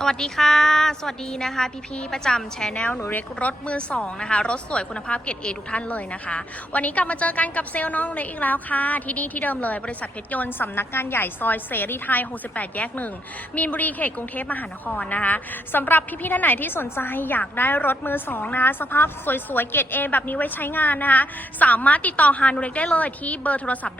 สวัสดีค่ะ สวัสดีนะคะ พี่ๆประจำแชนแนลหนูเล็กรถมือสองนะคะ รถสวยคุณภาพเกรดเอทุกท่านเลยนะคะ วันนี้กลับมาเจอกันกับเซลล์น้องเล็กอีกแล้วค่ะ ที่นี่ที่เดิมเลยบริษัทเพชรยนต์สำนักงานใหญ่ซอยเสรีไทย 68 แยกหนึ่งมีนบุรีเขตกรุงเทพมหานครนะคะสำหรับพี่ๆท่านไหนที่สนใจอยากได้รถมือสองนะคะ สภาพสวยๆเกรดเอแบบนี้ไว้ใช้งานนะคะ สามารถติดต่อหาหนูเล็กได้เลยที่เบอร์โทรศัพท์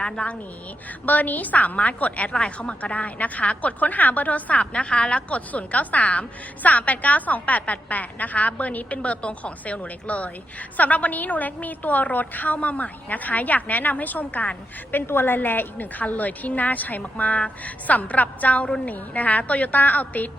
ด้านล่างนี้ เบอร์นี้สามารถกดแอดไลน์เข้ามาก็ได้นะคะ กดค้นหาเบอร์โทรศัพท์นะคะ แล้วกด0 9 3 3 8 9 2 8 8 8 นะคะ เบอร์นี้เป็นเบอร์ตรงของเซลล์หนูเล็กเลยสำหรับวันนี้หนูเล็กมีตัวรถเข้ามาใหม่นะคะ อยากแนะนำให้ชมกัน เป็นตัวแลๆอีกหนึ่งคันเลยที่น่าใช้มากๆสำหรับเจ้ารุ่นนี้นะคะ Toyota Altis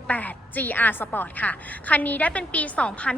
1.8 GR Sport ค่ะ คันนี้ได้เป็นปี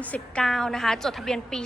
2019 นะคะ จดทะเบียนปี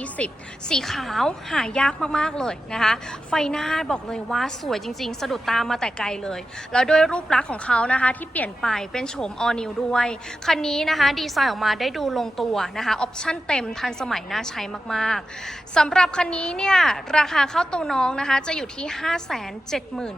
2020 สีขาวหายากมาก ๆ เลยนะคะ ไฟหน้าบอกเลยว่าสวยจริง ๆ สะดุดตามาแต่ไกลเลย แล้วด้วยรูปลักษณ์ของเขานะคะ ที่เปลี่ยนไปเป็นโฉม all new ด้วย คันนี้นะคะ ดีไซน์ออกมาได้ดูลงตัวนะคะ ออปชั่นเต็มทันสมัยน่าใช้มากๆสำหรับคันนี้เนี่ย ราคาเข้าตัวน้องนะคะ จะอยู่ที่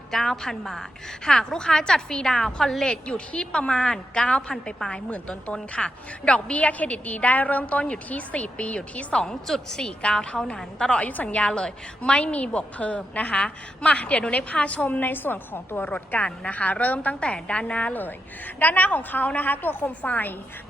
579,000 บาท หากลูกค้าจัดฟรีดาวน์ผ่อนเลทอยู่ที่ประมาณ 9,000 ไปปลายหมื่นต้นๆค่ะ ดอกเบี้ยเครดิตดีได้เริ่มต้นอยู่ที่ 4 ปีอยู่ที่ 2.49 เท่านั้น ตลอดอายุสัญญาเลย ไม่มีบวกเพิ่มนะคะ มาเดี๋ยวหนูเล็กพาชมในส่วนของตัวรถกันนะคะ เริ่มตั้งแต่ด้านหน้าเลย ด้านหน้าของเขานะคะ ตัวโคมไฟ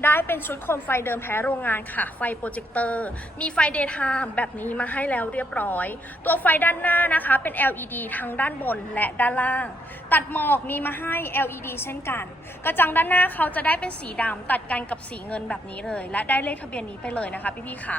ได้เป็นชุดโคมไฟเดิมแท้โรงงานค่ะ ไฟโปรเจคเตอร์ มีไฟเดย์ไทม์แบบนี้มาให้แล้วเรียบร้อย ตัวไฟด้านหน้านะคะเป็น LED ทั้งด้านบนและด้านล่าง ตัดหมอกมีมาให้ LED เช่นกัน กระจังด้านหน้าเขาจะได้เป็นสีดำตัดกันกับสีเงินแบบนี้เลย และได้เลขทะเบียนนี้ไปเลยนะคะพี่ๆขา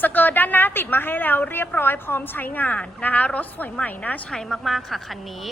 สเกิร์ตด้านหน้าติดมาให้แล้วเรียบร้อยพร้อมใช้งานนะคะ รถสวยใหม่น่าใช้มากๆค่ะคันนี้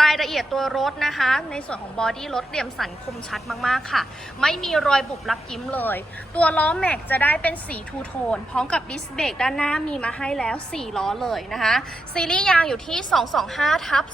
รายละเอียดตัวรถนะคะ ในส่วนของบอดี้รถเรียมสันคมชัดมากๆค่ะ ไม่มีรอยบุบลักยิ้มเลย ตัวล้อแม็กจะได้เป็นสีทูโทน พร้อมกับดิสเบรกด้านหน้ามีมาให้แล้ว 4 ล้อเลยนะคะ ซีรีส์ยางอยู่ที่ 225ทับ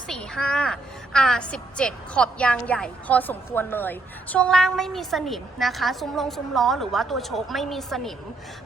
45 R 17 ขอบยางใหญ่พอสมควรเลย ช่วงล่างไม่มีสนิมนะคะ ซุ้มลงซุ้มล้อหรือว่าตัวโชคไม่มีสนิม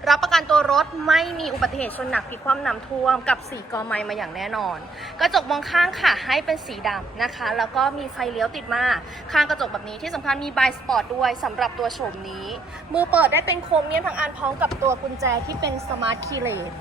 รับประกันตัวรถไม่มีอุบัติเหตุชนหนักพลิกคว่ำน้ำท่วมกับสีกอไม้มาอย่างแน่นอน กระจกมองข้างค่ะให้เป็นสีดำนะคะ แล้วก็มีไฟเลี้ยวติดมาข้างกระจกแบบนี้ที่สำคัญมีบายสปอร์ตด้วยสำหรับตัวโฉมนี้ มือเปิดได้เป็นโครเมียมทั้งอันพร้อมกับตัวกุญแจที่เป็นสมาร์ทคีย์เลส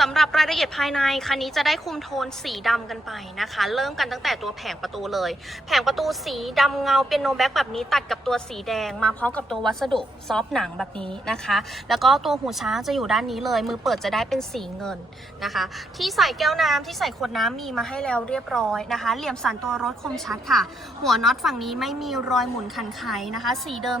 สำหรับรายละเอียดภายในคันนี้จะได้คุมโทนสีดำกันไปนะคะ เริ่มกันตั้งแต่ตัวแผงประตูเลย แผงประตูสีดำเงาเป็นโนแบ็กแบบนี้ตัดกับตัวสีแดง มาพร้อมกับตัววัสดุซอฟต์หนังแบบนี้นะคะ แล้วก็ตัวหูช้างจะอยู่ด้านนี้เลย มือเปิดจะได้เป็นสีเงินนะคะ ที่ใส่แก้วน้ำที่ใส่ขวดน้ำมีมาให้แล้วเรียบร้อยนะคะ เหลี่ยมสันตัวรถคมชัดค่ะ หัวน็อตฝั่งนี้ไม่มีรอยหมุนคันไขนะคะ สีเดิม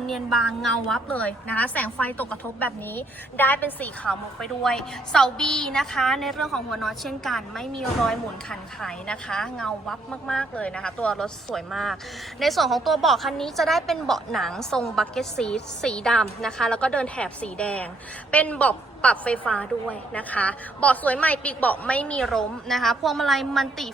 เนียนบางเงาวับเลยนะคะ แสงไฟตกกระทบแบบนี้ ได้เป็นสีขาวมุกไปด้วยเสาบีนะคะ ในเรื่องของหัวน็อตเช่นกัน ไม่มีรอยหมุนคันไขนะคะ เงาวับมากๆเลยนะคะ ตัวรถสวยมาก ในส่วนของตัวเบาะคันนี้จะได้เป็นเบาะหนังทรงบักเก็ตซีทสีดำนะคะ แล้วก็เดินแถบสีแดง เป็นเบาะปรับไฟฟ้าด้วยนะคะ เบาะสวยใหม่ปีกเบาะไม่มีล้มนะคะ พวงมาลัยมันติ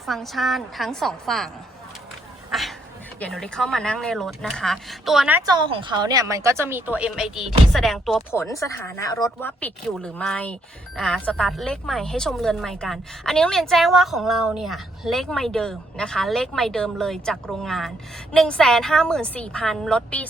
ฟังก์ชันทั้งสองฝั่งอะ เดี๋ยวหนูได้เข้ามานั่งในรถนะคะ ตัวหน้าจอของเขาเนี่ยมันก็จะมีตัว MID ที่แสดงตัวผลสถานะรถว่าปิดอยู่หรือไม่อ่าสตาร์ทเลขใหม่ให้ชมเรือนใหม่กัน อันนี้ต้องเรียนแจ้งว่าของเราเนี่ยเลขไม่เดิมนะคะ เลขไม่เดิมเลยจากโรงงาน 154,000รถปี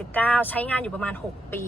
2019 ใช้งานอยู่ประมาณ 6 ปี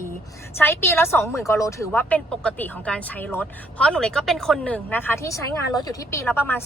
ใช้ปีละ 20,000กว่าโลถือว่าเป็นปกติของการใช้รถ เพราะหนูเล็กก็เป็นคนหนึ่งนะคะ ที่ใช้งานรถอยู่ที่ปีละประมาณ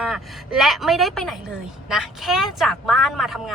25,000และไม่ได้ไปไหนเลยนะแค่จากบ้านมาทำงาน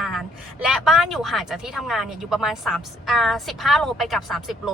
และบ้านอยู่ห่างจากที่ทำงานเนี่ยอยู่ประมาณ3อ่า15 โลไปกับ 30 โล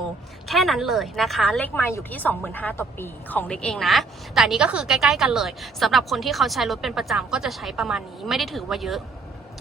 แค่นั้นเลยนะคะ เลขไมาอยู่ที่ 25,000ต่อปีของเล็กเองนะ แต่นี้ก็คือใกล้ๆกันเลยสำหรับคนที่เขาใช้รถเป็นประจำก็จะใช้ประมาณนี้ไม่ได้ถือว่าเยอะ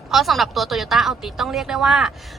เพราะสำหรับตัว Toyota a l t i ต้องเรียกได้ว่า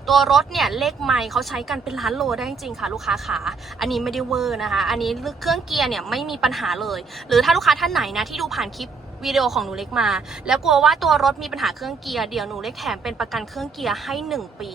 ตัวรถเนี่ยเลขไมล์เขาใช้กันเป็นล้านโลได้จริงๆค่ะ ลูกค้าขาอันนี้ไม่ได้เวอร์นะคะ อันนี้เครื่องเกียร์เนี่ยไม่มีปัญหาเลย หรือถ้าลูกค้าท่านไหนนะที่ดูผ่านคลิป วิดีโอของหนูเล็กมา แล้วกลัวว่าตัวรถมีปัญหาเครื่องเกียร์เดี๋ยวหนูเล็กแถมเป็นประกันเครื่องเกียร์ให้ 1 ปี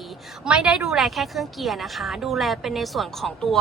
ไม่ได้ดูแลแค่เครื่องเกียร์นะคะ ดูแลเป็นในส่วนของตัว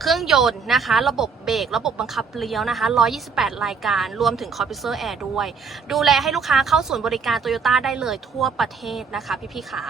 เครื่องยนต์นะคะ ระบบเบรกระบบบังคับเลี้ยวนะคะ 128 รายการรวมถึงคอมพิวเตอร์แอร์ด้วย ดูแลให้ลูกค้าเข้าศูนย์บริการโตโยต้าได้เลยทั่วประเทศนะคะ พี่ๆขา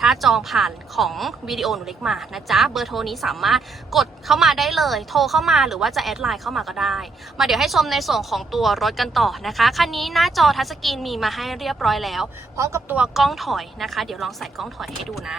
ถ้าจองผ่านของวิดีโอหนูเล็กมานะจ๊ะเบอร์โทรนี้สามารถกดเข้ามาได้เลย โทรเข้ามาหรือว่าจะแอดไลน์เข้ามาก็ได้ มาเดี๋ยวให้ชมในส่วนของตัวรถกันต่อนะคะคันนี้หน้าจอทัชสกรีนมีมาให้เรียบร้อยแล้วพร้อมกับตัวกล้องถอยนะคะ เดี๋ยวลองใส่กล้องถอยให้ดูนะ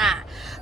อ่า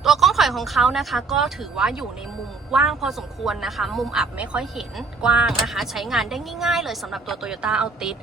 ตัวกล้องถอยของเขานะคะ ก็ถือว่าอยู่ในมุมกว้างพอสมควรนะคะ มุมอับไม่ค่อยเห็นกว้างนะคะ ใช้งานได้ง่ายๆเลยสำหรับตัว Toyota Altis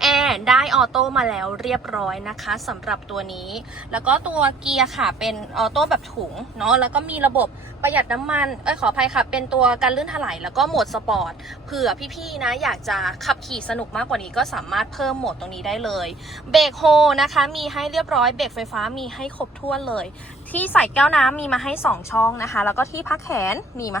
แอร์ได้ออโต้มาแล้วเรียบร้อยนะคะสำหรับตัวนี้ แล้วก็ตัวเกียร์ค่ะเป็นออโต้แบบถุงเนาะแล้วก็มีระบบประหยัดน้ำมันเอ้ยขออภัยค่ะ เป็นตัวการลื่นถลายแล้วก็โหมดสปอร์ตเผื่อพี่ๆนะอยากจะขับขี่สนุกมากกว่านี้ก็สามารถเพิ่มโหมดตรงนี้ได้เลยเบรกโฮนะคะ มีให้เรียบร้อยเบรกไฟฟ้ามีให้ครบถ้วนเลย ที่ที่ใส่แก้วน้ำมีมาให้ 2 ช่องนะคะ แล้วก็ที่พักแขนมีมา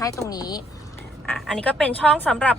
ให้ตรงนี้อะอันนี้ก็เป็นช่องสำหรับ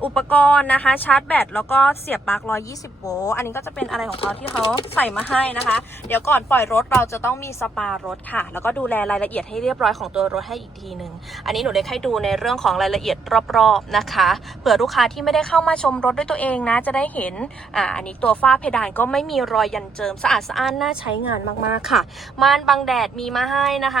อุปกรณ์นะคะ ชาร์จแบตแล้วก็เสียบปลั๊ก 120 โวลต์ อันนี้ก็จะเป็นอะไรของเขาที่เขาใส่มาให้นะคะ เดี๋ยวก่อนปล่อยรถเราจะต้องมีสปารถค่ะ แล้วก็ดูแลรายละเอียดให้เรียบร้อยของตัวรถให้อีกทีหนึ่ง อันนี้หนูเล็กให้ดูในเรื่องของรายละเอียดรอบๆนะคะ เผื่อลูกค้าที่ไม่ได้เข้ามาชมรถด้วยตัวเองนะ จะได้เห็น อ่า อันนี้ตัวฝ้าเพดานก็ไม่มีรอยยันเจิม สะอาดสะอ้านน่าใช้งานมากๆค่ะ ม่านบังแดดมีมาให้นะคะ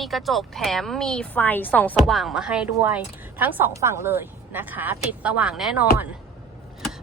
มีกระจกแถมมีไฟส่องสว่างมาให้ด้วย ทั้งสองฝั่งเลย นะคะ ติดสว่างแน่นอน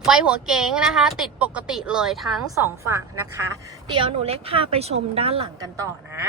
ไฟหัวเก๋งนะคะ ติดปกติเลยทั้งสองฝั่งนะคะ เดี๋ยวหนูเล็กพาไปชมด้านหลังกันต่อนะ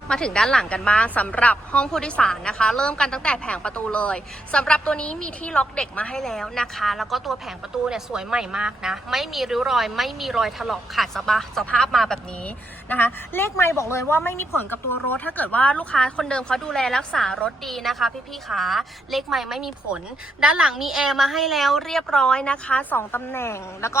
มาถึงด้านหลังกันบ้างสำหรับห้องผู้โดยสารนะคะ เริ่มกันตั้งแต่แผงประตูเลยสำหรับตัวนี้มีที่ล็อกเด็กมาให้แล้วนะคะ แล้วก็ตัวแผงประตูเนี่ยสวยใหม่มากนะ ไม่มีริ้วรอย ไม่มีรอยถลอกขาดสภาพสภาพมาแบบนี้นะคะ เลขไม่บอกเลยว่าไม่มีผลกับตัวรถ ถ้าเกิดว่าลูกค้าคนเดิมเขาดูแลรักษารถดีนะคะ พี่ๆขาเลขไม่ไม่มีผล ด้านหลังมีแอร์มาให้แล้วเรียบร้อยนะคะสองตำแหน่ง แล้วก็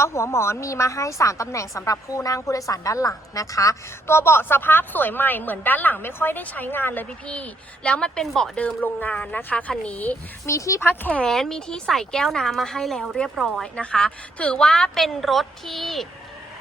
หัวหมอนมีมาให้สามตำแหน่งสำหรับผู้นั่งผู้โดยสารด้านหลังนะคะ ตัวเบาะสภาพสวยใหม่เหมือนด้านหลังไม่ค่อยได้ใช้งานเลยพี่ๆ แล้วมันเป็นเบาะเดิมโรงงานนะคะคันนี้ มีที่พักแขน มีที่ใส่แก้วน้ำมาให้แล้วเรียบร้อยนะคะ ถือว่าเป็นรถที่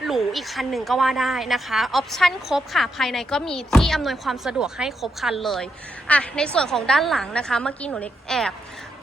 หรูอีกคันหนึ่งก็ว่าได้นะคะออปชั่นครบค่ะภายในก็มีที่อำนวยความสะดวกให้ครบคันเลยอะในส่วนของด้านหลังนะคะ เมื่อกี้หนูเล็กแอบ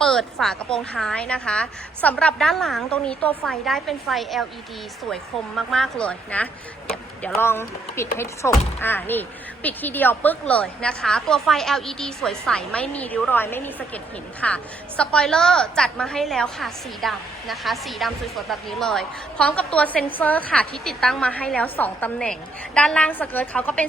เปิดฝากระโปรงท้ายนะคะสำหรับด้านหลังตรงนี้ตัวไฟได้เป็นไฟ LED สวยคมมากๆเลยนะเดี๋ยว เดี๋ยวลองปิดให้ชม อ่า นี่ ปิดทีเดียวปึ๊กเลยนะคะ ตัวไฟ LED สวยใส ไม่มีริ้วรอย ไม่มีสะเก็ดหินค่ะ สปอยเลอร์จัดมาให้แล้วค่ะ สีดำนะคะ สีดำสวยๆแบบนี้เลย พร้อมกับตัวเซ็นเซอร์ค่ะ ที่ติดตั้งมาให้แล้ว 2ตำแหน่ง ด้านล่างสเกิร์ตเขาก็เป็น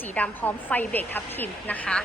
สีดำพร้อมไฟเบรกทับทิมนะคะ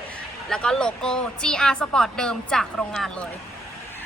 แล้วก็โลโก้ GR Sport เดิมจากโรงงานเลย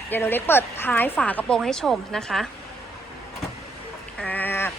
เดี๋ยวเราเล็กเปิดท้ายฝากระโปรงให้ชมนะคะ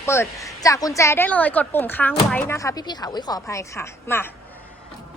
เปิดจากกุญแจได้เลยกดปุ่มค้างไว้นะคะ พี่ๆขาวิขออภัยค่ะมา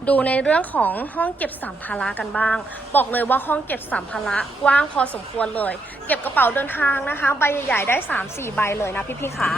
ดูในเรื่องของห้องเก็บสัมภาระกันบ้าง บอกเลยว่าห้องเก็บสัมภาระกว้างพอสมควรเลย เก็บกระเป๋าเดินทางนะคะ ใบใหญ่ๆได้ 3-4 ใบเลยนะพี่ๆขา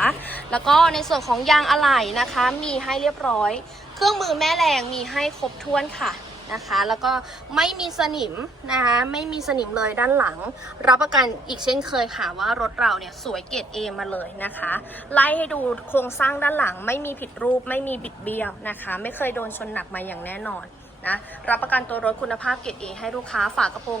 แล้วก็ในส่วนของยางอะไหล่นะคะ มีให้เรียบร้อย เครื่องมือแม่แรงมีให้ครบถ้วนค่ะ นะคะ แล้วก็ไม่มีสนิมนะคะไม่มีสนิมเลยด้านหลัง รับประกันอีกเช่นเคยค่ะว่ารถเราเนี่ยสวยเกรดเอมาเลยนะคะ ไล่ให้ดูโครงสร้างด้านหลัง ไม่มีผิดรูปไม่มีบิดเบี้ยวนะคะ ไม่เคยโดนชนหนักมาอย่างแน่นอนนะรับประกันตัวรถคุณภาพเกรดเอให้ลูกค้าฝากระโปรง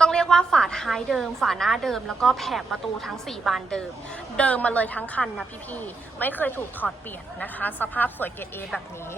ต้องเรียกว่าฝาท้ายเดิม ฝาหน้าเดิม แล้วก็แผงประตูทั้ง 4 บานเดิม เดิมมาเลยทั้งคันนะพี่ๆ ไม่เคยถูกถอดเปลี่ยนนะคะ สภาพสวยเกรดเอแบบนี้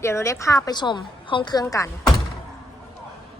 เดี๋ยวเราได้พาไปชมห้องเครื่องกัน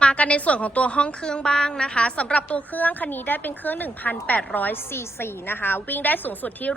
มากันในส่วนของตัวห้องเครื่องบ้างนะคะสำหรับตัวเครื่องคันนี้ได้เป็นเครื่อง 1,800 ซีซีนะคะ วิ่งได้สูงสุดที่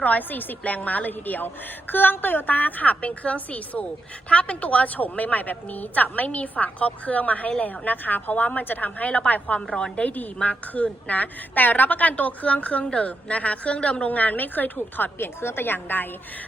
140 แรงม้าเลยทีเดียว เครื่องโตโยต้าค่ะ เป็นเครื่อง 4 สูบ ถ้าเป็นตัวโฉมใหม่ ๆ แบบนี้จะไม่มีฝาครอบเครื่องมาให้แล้วนะคะ เพราะว่ามันจะทำให้ระบายความร้อนได้ดีมากขึ้นนะ แต่รับประกันตัวเครื่องเครื่องเดิมนะคะ เครื่องเดิมโรงงานไม่เคยถูกถอดเปลี่ยนเครื่องแต่อย่างใด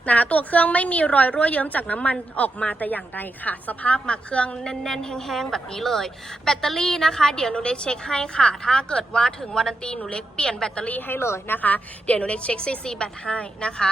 นะคะตัวเครื่องไม่มีรอยรั่วเยิ้มจากน้ำมันออกมาแต่อย่างใดค่ะ สภาพมาเครื่องแน่น ๆ แห้งๆแบบนี้เลยแบตเตอรี่นะคะ เดี๋ยวหนูเล็กเช็คให้ค่ะ ถ้าเกิดว่าถึงวารันตีหนูเล็กเปลี่ยนแบตเตอรี่ให้เลยนะคะ เดี๋ยวหนูเล็กเช็คซีซีแบตให้นะคะ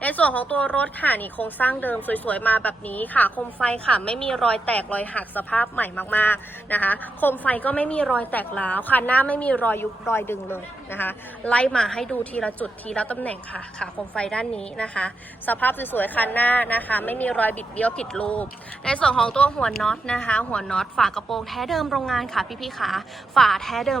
ในส่วนของตัวรถค่ะนี่โครงสร้างเดิมสวยๆมาแบบนี้ค่ะ โคมไฟค่ะ ไม่มีรอยแตกรอยหักสภาพใหม่มากๆนะคะ โคมไฟก็ไม่มีรอยแตกร้าวคันหน้าไม่มีรอยยุบรอยดึงเลยนะคะ ไล่มาให้ดูทีละจุดทีละตำแหน่งค่ะ ค่ะโคมไฟด้านนี้นะคะ สภาพสวยๆคันหน้านะคะ ไม่มีรอยบิดเบี้ยวผิดรูป ในส่วนของตัวหัวน็อตนะคะ หัวน็อตฝากระโปรงแท้เดิมโรงงานงานค่ะพี่ๆค่ะฝาแท้เดิ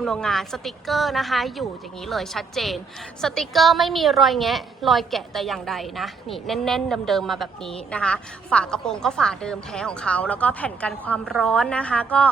มโรงงานสติกเกอร์นะคะ อยู่อย่างนี้เลยชัดเจน สติกเกอร์ไม่มีรอยแงะรอยแกะแต่อย่างใดนะนี่แน่น ๆ เดิมๆมาแบบนี้นะคะ ฝากระโปรงก็ฝาเดิมแท้ของเขา แล้วก็แผ่นกันความร้อนนะคะ ก็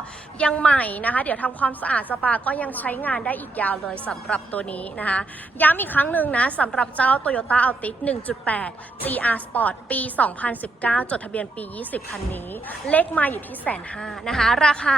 ยังใหม่นะคะ เดี๋ยวทำความสะอาดสปาก็ยังใช้งานได้อีกยาวเลยสำหรับตัวนี้นะคะ ย้ำอีกครั้งหนึ่งนะสำหรับเจ้า Toyota Altis 1.8 GR Sport ปี 2019 จดทะเบียนปี 20 คันนี้ เลขมาอยู่ที่แสนห้านะคะ ราคา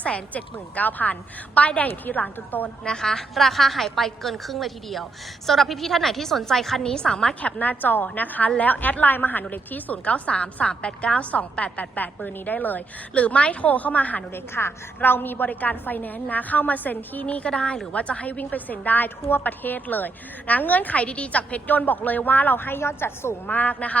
579,000 ป้ายแดงอยู่ที่ร้านต้นๆนะคะ ราคาหายไปเกินครึ่งเลยทีเดียวสำหรับพี่ๆท่านไหนที่สนใจคันนี้สามารถแคปหน้าจอนะคะ แล้วแอดไลน์มาหาหนูเล็กที่ 0933892888 เบอร์นี้ได้เลย หรือไม่โทรเข้ามาหาหนูเล็กค่ะ เรามีบริการไฟแนนซ์นะ เข้ามาเซ็นที่นี่ก็ได้ หรือว่าจะให้วิ่งไปเซ็นได้ทั่วประเทศเลยนะเงื่อนไขดีๆจากเพชรยนต์บอกเลยว่าเราให้ยอดจัดสูงมากนะคะ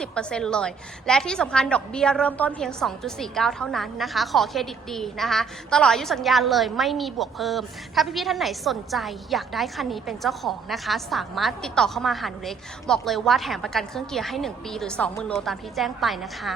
120%เลย และที่สำคัญดอกเบี้ยเริ่มต้นเพียง 2.49 เท่านั้นนะคะ ขอเครดิตดีนะคะตลอดอายุสัญญาเลยไม่มีบวกเพิ่ม ถ้าพี่ๆท่านไหนสนใจอยากได้คันนี้เป็นเจ้าของนะคะ สามารถติดต่อเข้ามาหาหนูเล็ก บอกเลยว่าแถมประกันเครื่องเกียร์ให้ 1 ปีหรือ 20,000โลตามที่แจ้งไปนะคะ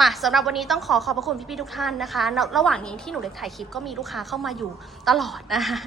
มาสำหรับวันนี้ต้องขอขอบพระคุณพี่ๆทุกท่านนะคะ ระหว่างนี้ที่หนูเล็กถ่ายคลิปก็มีลูกค้าเข้ามาอยู่ตลอดนะคะ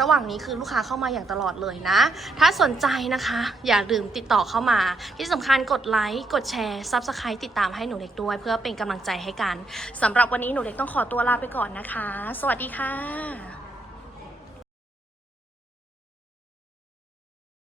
ระหว่างนี้คือลูกค้าเข้ามาอย่างตลอดเลยนะ ถ้าสนใจนะคะ อย่าลืมติดต่อเข้ามา ที่สำคัญกดไลค์กดแชร์ซับสไครต์ติดตามให้หนูเล็กด้วย เพื่อเป็นกำลังใจให้กันสำหรับวันนี้หนูเล็กต้องขอตัวลาไปก่อนนะคะ สวัสดีค่ะ